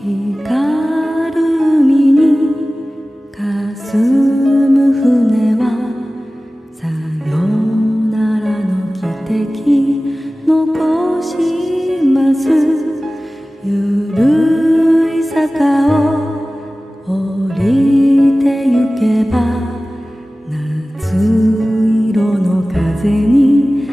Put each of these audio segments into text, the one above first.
光る海に霞む船はさよならの汽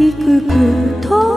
低く飛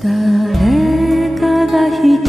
誰かが弾く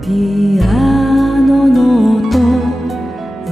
ピアノの音海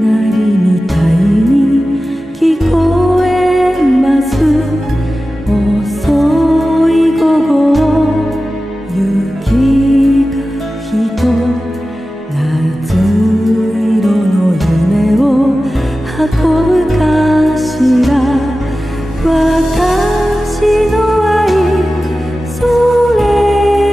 なりみたいに聞こえます。遅い午後雪がひと夏色の夢を運ぶかしら。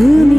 Ooh.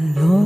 나요.